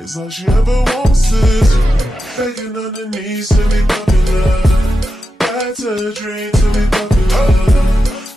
It's all she ever wants is begging on the knees to be popular. That's a dream to be popular.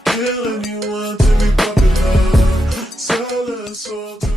Kill anyone to be popular. Sell her soul to